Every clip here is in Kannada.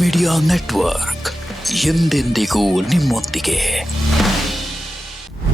ಮೀಡಿಯಾ ನೆಟ್ವರ್ಕ್ ಎಂದೆಂದಿಗೂ ನಿಮ್ಮೊಂದಿಗೆ.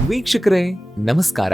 ವೀಕ್ಷಕರೇ, ನಮಸ್ಕಾರ.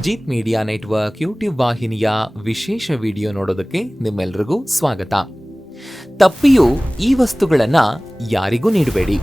ಜೀತ್ ಮೀಡಿಯಾ ನೆಟ್ವರ್ಕ್ ಯೂಟ್ಯೂಬ್ ವಾಹಿನಿಯ ವಿಶೇಷ ವಿಡಿಯೋ ನೋಡೋದಕ್ಕೆ ನಿಮ್ಮೆಲ್ರಿಗೂ ಸ್ವಾಗತ. ತಪ್ಪಿಯು ಈ ವಸ್ತುಗಳನ್ನ ಯಾರಿಗೂ ನೀಡಬೇಡಿ.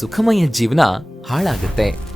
ಸುಖಮಯ ಜೀವನ ಹಾಳಾಗುತ್ತೆ.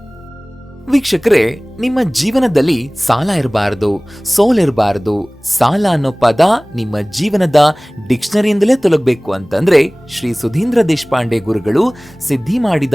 ವೀಕ್ಷಕರೇ, ನಿಮ್ಮ ಜೀವನದಲ್ಲಿ ಸಾಲ ಇರಬಾರದು ಸೋಲಿರಬಾರದು ಸಾಲ ಅನ್ನೋ ಪದ ನಿಮ್ಮ ಜೀವನದ ಡಿಕ್ಷನರಿಯಿಂದಲೇ ತೊಲಗಬೇಕು ಅಂತಂದ್ರೆ ಶ್ರೀ ಸುಧೀಂದ್ರ ದೇಶಪಾಂಡೆ ಗುರುಗಳು ಸಿದ್ಧಿ ಮಾಡಿದ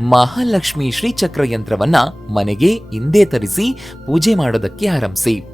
ಮಹಾಲಕ್ಷ್ಮಿ ಶ್ರೀಚಕ್ರ ಯಂತ್ರವನ್ನ ಮನೆಗೆ ಹಿಂದೆ ತರಿಸಿ ಪೂಜೆ ಮಾಡೋದಕ್ಕೆ ಆರಂಭಿಸಿ.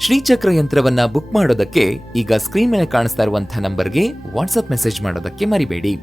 ಶ್ರೀಚಕ್ರ ಯಂತ್ರವನ್ನ ಬುಕ್ ಮಾಡೋದಕ್ಕೆ ಈಗ ಸ್ಕ್ರೀನ್ ಮೇಲೆ ಕಾಣಿಸ್ತಾ ಇರುವಂತಹ ನಂಬರ್ಗೆ ವಾಟ್ಸ್ಆಪ್ ಮೆಸೇಜ್ ಮಾಡೋದಕ್ಕೆ ಮರಿಬೇಡಿ.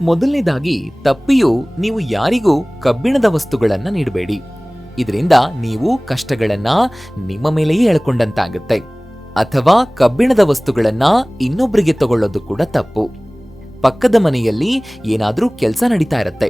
ಮೊದಲನೇದಾಗಿ, ತಪ್ಪಿಯು ನೀವು ಯಾರಿಗೂ ಕಬ್ಬಿಣದ ವಸ್ತುಗಳನ್ನು ನೀಡಬೇಡಿ. ಇದರಿಂದ ನೀವು ಕಷ್ಟಗಳನ್ನ ನಿಮ್ಮ ಮೇಲೆಯೇ ಎಳ್ಕೊಂಡಂತಾಗುತ್ತೆ. ಅಥವಾ ಕಬ್ಬಿಣದ ವಸ್ತುಗಳನ್ನ ಇನ್ನೊಬ್ಬರಿಗೆ ತಗೊಳ್ಳೋದು ಕೂಡ ತಪ್ಪು. ಪಕ್ಕದ ಮನೆಯಲ್ಲಿ ಏನಾದರೂ ಕೆಲಸ ನಡೀತಾ ಇರತ್ತೆ.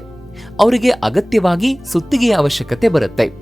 ಅವರಿಗೆ ಅಗತ್ಯವಾಗಿ ಸುತ್ತಿಗೆಯ ಅವಶ್ಯಕತೆ ಬರುತ್ತೆ.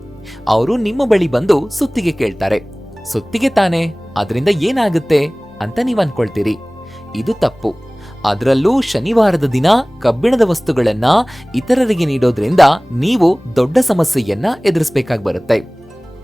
ಅವರು ನಿಮ್ಮ ಬಳಿ ಬಂದು ಸುತ್ತಿಗೆ ಕೇಳ್ತಾರೆ. ಸುತ್ತಿಗೆ ತಾನೆ ಅದರಿಂದ ಏನಾಗುತ್ತೆ ಅಂತ ನೀವು ಅನ್ಕೊಳ್ತೀರಿ. ಇದು ತಪ್ಪು. ಅದರಲ್ಲೂ ಶನಿವಾರದ ದಿನ ಕಬ್ಬಿಣದ ವಸ್ತುಗಳನ್ನ ಇತರರಿಗೆ ನೀಡೋದ್ರಿಂದ ನೀವು ದೊಡ್ಡ ಸಮಸ್ಯೆಯನ್ನ ಎದುರಿಸಬೇಕಾಗಿ ಬರುತ್ತೆ.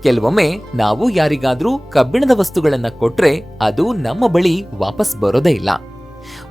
ಕೆಲವೊಮ್ಮೆ ನಾವು ಯಾರಿಗಾದ್ರೂ ಕಬ್ಬಿಣದ ವಸ್ತುಗಳನ್ನ ಕೊಟ್ರೆ ಅದು ನಮ್ಮ ಬಳಿ ವಾಪಸ್ ಬರೋದೇ ಇಲ್ಲ.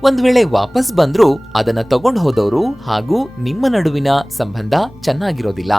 ಒಂದ್ ವೇಳೆ ವಾಪಸ್ ಬಂದ್ರೂ ಅದನ್ನ ತಗೊಂಡು ಹೋದವರು ಹಾಗೂ ನಿಮ್ಮ ನಡುವಿನ ಸಂಬಂಧ ಚೆನ್ನಾಗಿರೋದಿಲ್ಲ.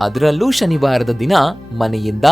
ಅದರಲ್ಲೂ ಶನಿವಾರದ ದಿನ ಮನೆಯಿಂದ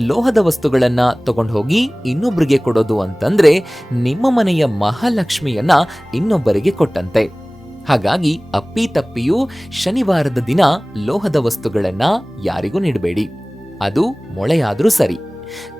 ಲೋಹದ ವಸ್ತುಗಳನ್ನ ತಗೊಂಡು ಹೋಗಿ ಇನ್ನೊಬ್ಬರಿಗೆ ಕೊಡೋದು ಅಂತಂದ್ರೆ ನಿಮ್ಮ ಮನೆಯ ಮಹಾಲಕ್ಷ್ಮಿಯನ್ನ ಇನ್ನೊಬ್ಬರಿಗೆ ಕೊಟ್ಟಂತೆ. ಹಾಗಾಗಿ ಅಪ್ಪಿ ತಪ್ಪಿಯೂ ಶನಿವಾರದ ದಿನ ಲೋಹದ ವಸ್ತುಗಳನ್ನ ಯಾರಿಗೂ ನೀಡಬೇಡಿ. ಅದು ಮೊಳೆಯಾದರೂ ಸರಿ,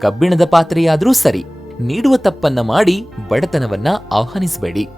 ಕಬ್ಬಿಣದ ಪಾತ್ರೆಯಾದರೂ ಸರಿ, ನೀಡುವ ತಪ್ಪನ್ನ ಮಾಡಿ ಬಡತನವನ್ನ ಆಹ್ವಾನಿಸಬೇಡಿ.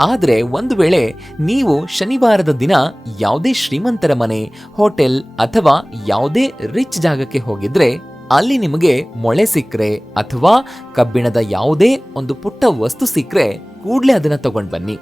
ಆದ್ರೆ ಒಂದು ವೇಳೆ ನೀವು ಶನಿವಾರದ ದಿನ ಯಾವುದೇ ಶ್ರೀಮಂತರ ಮನೆ, ಹೋಟೆಲ್ ಅಥವಾ ಯಾವುದೇ ರಿಚ್ ಜಾಗಕ್ಕೆ ಹೋಗಿದ್ರೆ ಅಲ್ಲಿ ನಿಮಗೆ ಮೊಳೆ ಸಿಕ್ಕರೆ ಅಥವಾ ಕಬ್ಬಿಣದ ಯಾವುದೇ ಒಂದು ಪುಟ್ಟ ವಸ್ತು ಸಿಕ್ಕರೆ ಕೂಡಲೇ ಅದನ್ನು ತಗೊಂಡು ಬನ್ನಿ.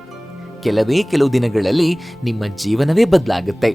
ಕೆಲವೇ ಕೆಲವು ದಿನಗಳಲ್ಲಿ ನಿಮ್ಮ ಜೀವನವೇ ಬದಲಾಗುತ್ತೆ.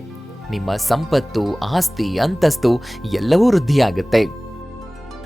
ನಿಮ್ಮ ಸಂಪತ್ತು, ಆಸ್ತಿ, ಅಂತಸ್ತು ಎಲ್ಲವೂ ವೃದ್ಧಿಯಾಗುತ್ತೆ.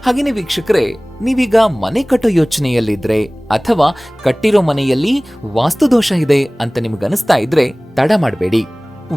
ಹಾಗೇನೆ ವೀಕ್ಷಕರೇ, ನೀವೀಗ ಮನೆ ಕಟ್ಟೋ ಯೋಚನೆಯಲ್ಲಿದ್ರೆ ಅಥವಾ ಕಟ್ಟಿರೋ ಮನೆಯಲ್ಲಿ ವಾಸ್ತುದೋಷ ಇದೆ ಅಂತ ನಿಮ್ಗನಿಸ್ತಾ ಇದ್ರೆ ತಡ ಮಾಡಬೇಡಿ.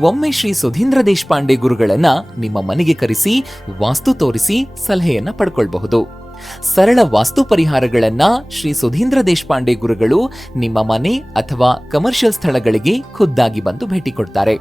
ಒಮ್ಮೆ ಶ್ರೀ ಸುಧೀಂದ್ರ ದೇಶಪಾಂಡೆ ಗುರುಗಳನ್ನ ನಿಮ್ಮ ಮನೆಗೆ ಕರೆಸಿ, ವಾಸ್ತು ತೋರಿಸಿ ಸಲಹೆಯನ್ನ ಪಡ್ಕೊಳ್ಬಹುದು. ಸರಳ ವಾಸ್ತು ಪರಿಹಾರಗಳನ್ನ ಶ್ರೀ ಸುಧೀಂದ್ರ ದೇಶಪಾಂಡೆ ಗುರುಗಳು ನಿಮ್ಮ ಮನೆ ಅಥವಾ ಕಮರ್ಷಿಯಲ್ ಸ್ಥಳಗಳಿಗೆ ಖುದ್ದಾಗಿ ಬಂದು ಭೇಟಿ ಕೊಡ್ತಾರೆ.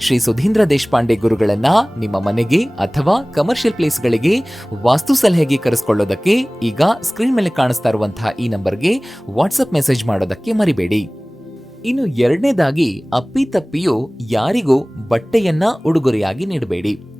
ಶ್ರೀ ಸುಧೀಂದ್ರ ದೇಶಪಾಂಡೆ ಗುರುಗಳನ್ನ ನಿಮ್ಮ ಮನೆಗೆ ಅಥವಾ ಕಮರ್ಷಿಯಲ್ ಪ್ಲೇಸ್ಗಳಿಗೆ ವಾಸ್ತು ಸಲಹೆಗೆ ಕರೆಸ್ಕೊಳ್ಳೋದಕ್ಕೆ ಈಗ ಸ್ಕ್ರೀನ್ ಮೇಲೆ ಕಾಣಿಸ್ತಾ ಇರುವಂತಹ ಈ ನಂಬರ್ಗೆ ವಾಟ್ಸಪ್ ಮೆಸೇಜ್ ಮಾಡೋದಕ್ಕೆ ಮರಿಬೇಡಿ. ಇನ್ನು ಎರಡನೇದಾಗಿ ಅಪ್ಪಿತಪ್ಪಿಯು ಯಾರಿಗೂ ಬಟ್ಟೆಯನ್ನ ಉಡುಗೊರೆಯಾಗಿ ನೀಡಬೇಡಿ.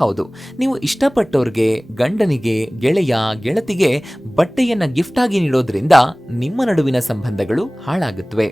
ಹೌದು. ನೀವು ಇಷ್ಟಪಟ್ಟವ್ರಿಗೆ ಗಂಡನಿಗೆ, ಗೆಳೆಯ, ಗೆಳತಿಗೆ ಬಟ್ಟೆಯನ್ನ ಗಿಫ್ಟ್ ಆಗಿ ನೀಡೋದ್ರಿಂದ ನಿಮ್ಮ ನಡುವಿನ ಸಂಬಂಧಗಳು ಹಾಳಾಗುತ್ತವೆ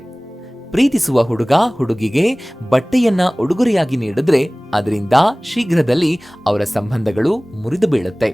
ಪ್ರೀತಿಸುವ ಹುಡುಗ ಹುಡುಗಿಗೆ ಬಟ್ಟೆಯನ್ನ ಉಡುಗೊರೆಯಾಗಿ ನೀಡಿದ್ರೆ ಅದರಿಂದ ಶೀಘ್ರದಲ್ಲಿ ಅವರ ಸಂಬಂಧಗಳು ಮುರಿದು ಬೀಳುತ್ತೆ.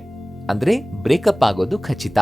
ಅಂದ್ರೆ ಬ್ರೇಕಪ್ ಆಗೋದು ಖಚಿತ.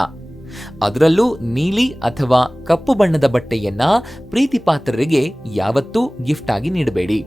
ಅದರಲ್ಲೂ ನೀಲಿ ಅಥವಾ ಕಪ್ಪು ಬಣ್ಣದ ಬಟ್ಟೆಯನ್ನ ಪ್ರೀತಿಪಾತ್ರರಿಗೆ ಯಾವತ್ತೂ ಗಿಫ್ಟ್ ಆಗಿ ನೀಡಬೇಡಿ.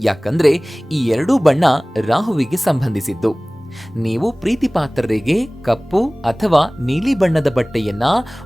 ಯಾಕಂದ್ರೆ ಈ ಎರಡೂ ಬಣ್ಣ ರಾಹುವಿಗೆ ಸಂಬಂಧಿಸಿದ್ದು. ನೀವು ಪ್ರೀತಿ ಪಾತ್ರರಿಗೆ ಕಪ್ಪು ಅಥವಾ ನೀಲಿ ಬಣ್ಣದ ಬಟ್ಟೆಯನ್ನ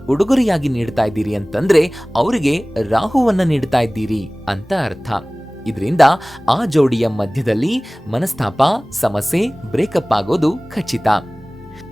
ಉಡುಗೊರೆಯಾಗಿ ನೀಡ್ತಾ ಇದ್ದೀರಿ ಅಂತಂದ್ರೆ ಅವರಿಗೆ ರಾಹುವನ್ನ ನೀಡ್ತಾ ಇದ್ದೀರಿ ಅಂತ ಅರ್ಥ. ಇದರಿಂದ ಆ ಜೋಡಿಯ ಮಧ್ಯದಲ್ಲಿ ಮನಸ್ತಾಪ, ಸಮಸ್ಯೆ ಬ್ರೇಕಪ್ ಆಗೋದು ಖಚಿತ.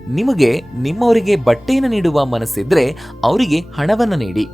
ನಿಮಗೆ ನಿಮ್ಮವರಿಗೆ ಬಟ್ಟೆಯನ್ನು ನೀಡುವ ಮನಸ್ಸಿದ್ರೆ ಅವರಿಗೆ ಹಣವನ್ನು ನೀಡಿ.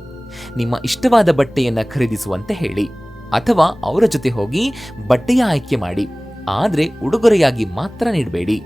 ನಿಮ್ಮ ಇಷ್ಟವಾದ ಬಟ್ಟೆಯನ್ನ ಖರೀದಿಸುವಂತೆ ಹೇಳಿ. ಅಥವಾ ಅವರ ಜೊತೆ ಹೋಗಿ ಬಟ್ಟೆಯ ಆಯ್ಕೆ ಮಾಡಿ, ಆದರೆ ಉಡುಗೊರೆಯಾಗಿ ಮಾತ್ರ ನೀಡಬೇಡಿ.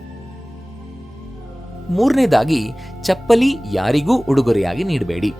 ಮೂರನೇದಾಗಿ, ಚಪ್ಪಲಿ ಯಾರಿಗೂ ಉಡುಗೊರೆಯಾಗಿ ನೀಡಬೇಡಿ.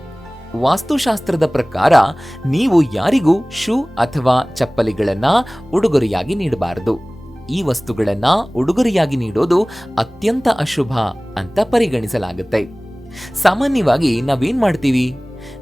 ವಾಸ್ತುಶಾಸ್ತ್ರದ ಪ್ರಕಾರ, ನೀವು ಯಾರಿಗೂ ಶೂ ಅಥವಾ ಚಪ್ಪಲಿಗಳನ್ನ ಉಡುಗೊರೆಯಾಗಿ ನೀಡಬಾರದು. ಈ ವಸ್ತುಗಳನ್ನ ಉಡುಗೊರೆಯಾಗಿ ನೀಡೋದು ಅತ್ಯಂತ ಅಶುಭ ಅಂತ ಪರಿಗಣಿಸಲಾಗುತ್ತೆ. ಸಾಮಾನ್ಯವಾಗಿ ನಾವೇನ್ ಮಾಡ್ತೀವಿ?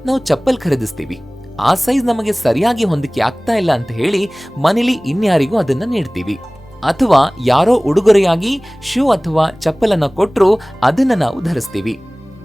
ನಾವು ಚಪ್ಪಲ್ ಖರೀದಿಸ್ತೀವಿ. ಆ ಸೈಜ್ ನಮಗೆ ಸರಿಯಾಗಿ ಹೊಂದಿಕೆ ಆಗ್ತಾ ಇಲ್ಲ ಅಂತ ಹೇಳಿ ಮನೇಲಿ ಇನ್ಯಾರಿಗೂ ಅದನ್ನ ನೀಡ್ತೀವಿ. ಅಥವಾ ಯಾರೋ ಉಡುಗೊರೆಯಾಗಿ ಶೂ ಅಥವಾ ಚಪ್ಪಲನ್ನ ಕೊಟ್ಟರು ಅದನ್ನ ನಾವು ಧರಿಸ್ತೀವಿ.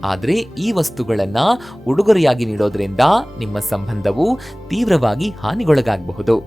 ಆದ್ರೆ ಈ ವಸ್ತುಗಳನ್ನ ಉಡುಗೊರೆಯಾಗಿ ನೀಡೋದ್ರಿಂದ ನಿಮ್ಮ ಸಂಬಂಧವು ತೀವ್ರವಾಗಿ ಹಾನಿಗೊಳಗಾಗಬಹುದು.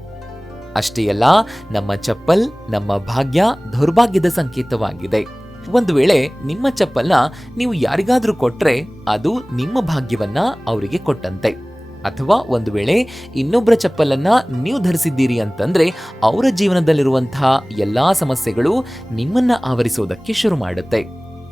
ಅಷ್ಟೇ ಅಲ್ಲ, ನಮ್ಮ ಚಪ್ಪಲ್, ನಮ್ಮ ಭಾಗ್ಯ ದೌರ್ಭಾಗ್ಯದ ಸಂಕೇತವಾಗಿದೆ. ಒಂದು ವೇಳೆ ನಿಮ್ಮ ಚಪ್ಪಲ್ನ ನೀವು ಯಾರಿಗಾದರೂ ಕೊಟ್ರೆ ಅದು ನಿಮ್ಮ ಭಾಗ್ಯವನ್ನ ಅವರಿಗೆ ಕೊಟ್ಟಂತೆ. ಅಥವಾ ಒಂದು ವೇಳೆ ಇನ್ನೊಬ್ಬರ ಚಪ್ಪಲನ್ನ ನೀವು ಧರಿಸಿದ್ದೀರಿ ಅಂತಂದ್ರೆ ಅವರ ಜೀವನದಲ್ಲಿರುವಂತಹ ಎಲ್ಲಾ ಸಮಸ್ಯೆಗಳು ನಿಮ್ಮನ್ನ ಆವರಿಸೋದಕ್ಕೆ ಶುರು ಮಾಡುತ್ತೆ.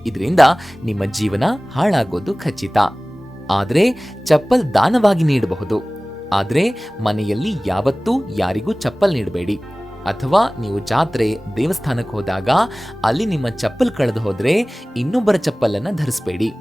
ಇದರಿಂದ ನಿಮ್ಮ ಜೀವನ ಹಾಳಾಗೋದು ಖಚಿತ. ಆದ್ರೆ ಚಪ್ಪಲ್ ದಾನವಾಗಿ ನೀಡಬಹುದು. ಆದ್ರೆ ಮನೆಯಲ್ಲಿ ಯಾವತ್ತೂ ಯಾರಿಗೂ ಚಪ್ಪಲ್ ನೀಡಬೇಡಿ. ಅಥವಾ ನೀವು ಜಾತ್ರೆ, ದೇವಸ್ಥಾನಕ್ಕೆ ಹೋದಾಗ ಅಲ್ಲಿ ನಿಮ್ಮ ಚಪ್ಪಲ್ ಕಳೆದು ಹೋದ್ರೆ ಇನ್ನೊಬ್ಬರ ಚಪ್ಪಲನ್ನ ಧರಿಸಬೇಡಿ.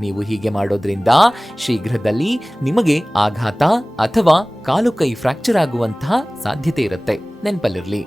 ನೀವು ಹೀಗೆ ಮಾಡೋದ್ರಿಂದ ಶೀಘ್ರದಲ್ಲಿ ನಿಮಗೆ ಆಘಾತ ಅಥವಾ ಕಾಲು ಕೈ ಫ್ರಾಕ್ಚರ್ ಆಗುವಂತಹ ಸಾಧ್ಯತೆ ಇರುತ್ತೆ. ನೆನಪಲ್ಲಿರಲಿ.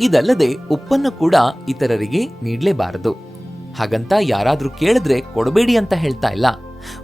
ಇದಲ್ಲದೆ ಉಪ್ಪನ್ನು ಕೂಡ ಇತರರಿಗೆ ನೀಡಲೇಬಾರದು. ಹಾಗಂತ ಯಾರಾದರೂ ಕೇಳಿದ್ರೆ ಕೊಡಬೇಡಿ ಅಂತ ಹೇಳ್ತಾ ಇಲ್ಲ.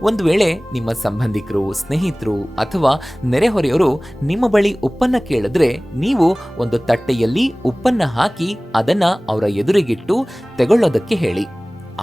ಒಂದು ವೇಳೆ ನಿಮ್ಮ ಸಂಬಂಧಿಕರು, ಸ್ನೇಹಿತರು ಅಥವಾ ನೆರೆಹೊರೆಯವರು ನಿಮ್ಮ ಬಳಿ ಉಪ್ಪನ್ನ ಕೇಳಿದ್ರೆ ನೀವು ಒಂದು ತಟ್ಟೆಯಲ್ಲಿ ಉಪ್ಪನ್ನ ಹಾಕಿ ಅದನ್ನ ಅವರ ಎದುರಿಗಿಟ್ಟು ತೆಗೊಳ್ಳೋದಕ್ಕೆ ಹೇಳಿ.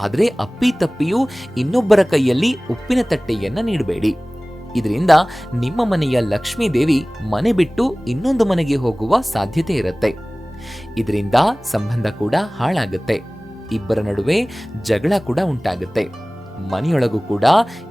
ಆದ್ರೆ ಅಪ್ಪಿ ತಪ್ಪಿಯೂ ಇನ್ನೊಬ್ಬರ ಕೈಯಲ್ಲಿ ಉಪ್ಪಿನ ತಟ್ಟೆಯನ್ನು ನೀಡಬೇಡಿ. ಇದರಿಂದ ನಿಮ್ಮ ಮನೆಯ ಲಕ್ಷ್ಮೀದೇವಿ ಮನೆ ಬಿಟ್ಟು ಇನ್ನೊಂದು ಮನೆಗೆ ಹೋಗುವ ಸಾಧ್ಯತೆ ಇರುತ್ತೆ. ಇದರಿಂದ ಸಂಬಂಧ ಕೂಡ ಹಾಳಾಗುತ್ತೆ. ಇಬ್ಬರ ನಡುವೆ ಜಗಳ ಕೂಡ ಉಂಟಾಗುತ್ತೆ. ಮನೆಯೊಳಗೂ ಕೂಡ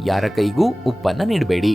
ಯಾರ ಕೈಗೂ ಉಪ್ಪನ್ನ ನೀಡಬೇಡಿ.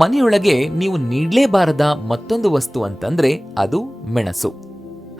ಮನೆಯೊಳಗೆ ನೀವು ನೀಡಲೇಬಾರದ ಮತ್ತೊಂದು ವಸ್ತು ಅಂತಂದ್ರೆ ಅದು ಮೆಣಸು.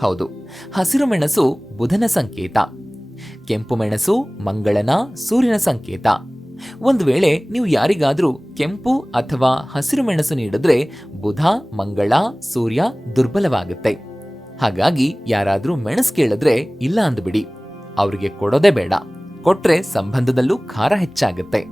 ಹೌದು, ಹಸಿರು ಮೆಣಸು ಬುಧನ ಸಂಕೇತ. ಕೆಂಪು ಮೆಣಸು, ಮಂಗಳನ, ಸೂರ್ಯನ ಸಂಕೇತ. ಒಂದು ವೇಳೆ ನೀವು ಯಾರಿಗಾದರೂ ಕೆಂಪು ಅಥವಾ ಹಸಿರು ಮೆಣಸು ನೀಡಿದ್ರೆ ಬುಧ, ಮಂಗಳ, ಸೂರ್ಯ ದುರ್ಬಲವಾಗುತ್ತೆ. ಹಾಗಾಗಿ ಯಾರಾದರೂ ಮೆಣಸು ಕೇಳಿದ್ರೆ ಇಲ್ಲ ಅಂದ್ಬಿಡಿ. ಅವ್ರಿಗೆ ಕೊಡೋದೇ ಬೇಡ. ಕೊಟ್ರೆ ಸಂಬಂಧದಲ್ಲೂ ಖಾರ ಹೆಚ್ಚಾಗುತ್ತೆ.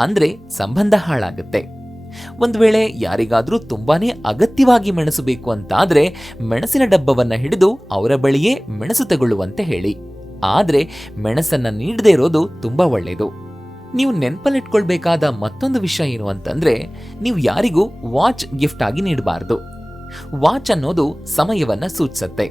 ಅಂದ್ರೆ ಸಂಬಂಧ ಹಾಳಾಗುತ್ತೆ. ಒಂದು ವೇಳೆ ಯಾರಿಗಾದ್ರೂ ತುಂಬಾನೇ ಅಗತ್ಯವಾಗಿ ಮೆಣಸು ಬೇಕು ಅಂತಾದ್ರೆ ಮೆಣಸಿನ ಡಬ್ಬವನ್ನ ಹಿಡಿದು ಅವರ ಬಳಿಯೇ ಮೆಣಸು ತಗೊಳ್ಳುವಂತೆ ಹೇಳಿ. ಆದ್ರೆ ಮೆಣಸನ್ನು ನೀಡದೇ ಇರೋದು ತುಂಬ ಒಳ್ಳೆಯದು ನೀವು ನೆನಪಲ್ಲಿಟ್ಕೊಳ್ಬೇಕಾದ ಮತ್ತೊಂದು ವಿಷಯ ಏನು ಅಂತಂದರೆ, ನೀವು ಯಾರಿಗೂ ವಾಚ್ ಗಿಫ್ಟ್ ಆಗಿ ನೀಡಬಾರ್ದು. ವಾಚ್ ಅನ್ನೋದು ಸಮಯವನ್ನು ಸೂಚಿಸುತ್ತೆ.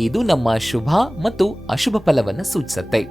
ಇದು ನಮ್ಮ ಶುಭ ಮತ್ತು ಅಶುಭ ಫಲವನ್ನು ಸೂಚಿಸುತ್ತೆ.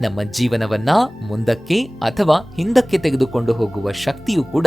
ನಮ್ಮ ಜೀವನವನ್ನ ಮುಂದಕ್ಕೆ ಅಥವಾ ಹಿಂದಕ್ಕೆ ತೆಗೆದುಕೊಂಡು ಹೋಗುವ ಶಕ್ತಿಯು ಕೂಡ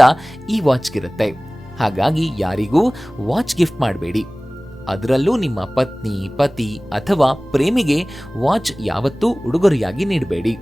ಈ ವಾಚ್ಗಿರುತ್ತೆ. ಹಾಗಾಗಿ ಯಾರಿಗೂ ವಾಚ್ ಗಿಫ್ಟ್ ಮಾಡಬೇಡಿ. ಅದರಲ್ಲೂ ನಿಮ್ಮ ಪತ್ನಿ, ಪತಿ ಅಥವಾ ಪ್ರೇಮಿಗೆ ವಾಚ್ ಯಾವತ್ತೂ ಉಡುಗೊರೆಯಾಗಿ ನೀಡಬೇಡಿ.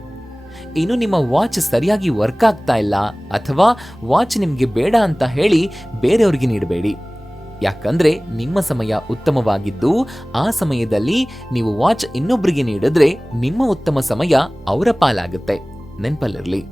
ಇನ್ನು ನಿಮ್ಮ ವಾಚ್ ಸರಿಯಾಗಿ ವರ್ಕ್ ಆಗ್ತಾ ಇಲ್ಲ ಅಥವಾ ವಾಚ್ ನಿಮಗೆ ಬೇಡ ಅಂತ ಹೇಳಿ ಬೇರೆಯವ್ರಿಗೆ ನೀಡಬೇಡಿ. ಯಾಕಂದ್ರೆ ನಿಮ್ಮ ಸಮಯ ಉತ್ತಮವಾಗಿದ್ದು ಆ ಸಮಯದಲ್ಲಿ ನೀವು ವಾಚ್ ಇನ್ನೊಬ್ಬರಿಗೆ ನೀಡಿದ್ರೆ ನಿಮ್ಮ ಉತ್ತಮ ಸಮಯ ಅವರ ಪಾಲಾಗುತ್ತೆ. ನೆನಪಲ್ಲಿರಲಿ.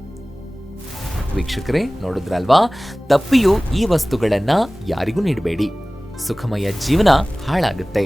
ವೀಕ್ಷಕರೇ, ನೋಡಿದ್ರಲ್ವಾ? ತಪ್ಪಿಯು ಈ ವಸ್ತುಗಳನ್ನ ಯಾರಿಗೂ ನೀಡಬೇಡಿ. ಸುಖಮಯ ಜೀವನ ಹಾಳಾಗುತ್ತೆ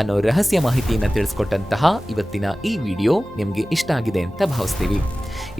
ಅನ್ನೋ ರಹಸ್ಯ ಮಾಹಿತಿಯನ್ನು ತಿಳಿಸ್ಕೊಟ್ಟಂತಹ ಇವತ್ತಿನ ಈ ವಿಡಿಯೋ ನಿಮಗೆ ಇಷ್ಟ ಆಗಿದೆ ಅಂತ ಭಾವಿಸ್ತೀವಿ.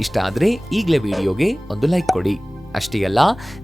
ಇಷ್ಟ ಆದರೆ ಈಗಲೇ ವಿಡಿಯೋಗೆ ಒಂದು ಲೈಕ್ ಕೊಡಿ. ಅಷ್ಟೇ ಅಲ್ಲ,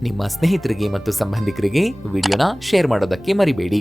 ನಿಮ್ಮ ಸ್ನೇಹಿತರಿಗೆ ಮತ್ತು ಸಂಬಂಧಿಕರಿಗೆ ವಿಡಿಯೋನ ಶೇರ್ ಮಾಡೋದಕ್ಕೆ ಮರಿಬೇಡಿ.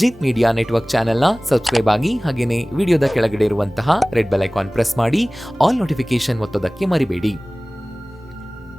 ಜಿತ್ ಮೀಡಿಯಾ ನೆಟ್ವರ್ಕ್ ಚಾನೆಲ್ನ ಸಬ್ಸ್ಕ್ರೈಬ್ ಆಗಿ ಹಾಗೆಯೇ ವಿಡಿಯೋದ ಕೆಳಗಡೆ ಇರುವಂತಹ ರೆಡ್ ಬೆಲ್ ಐಕಾನ್ ಪ್ರೆಸ್ ಮಾಡಿ, ಆಲ್ ನೋಟಿಫಿಕೇಶನ್ ಒತ್ತೋದಕ್ಕೆ ಮರಿಬೇಡಿ.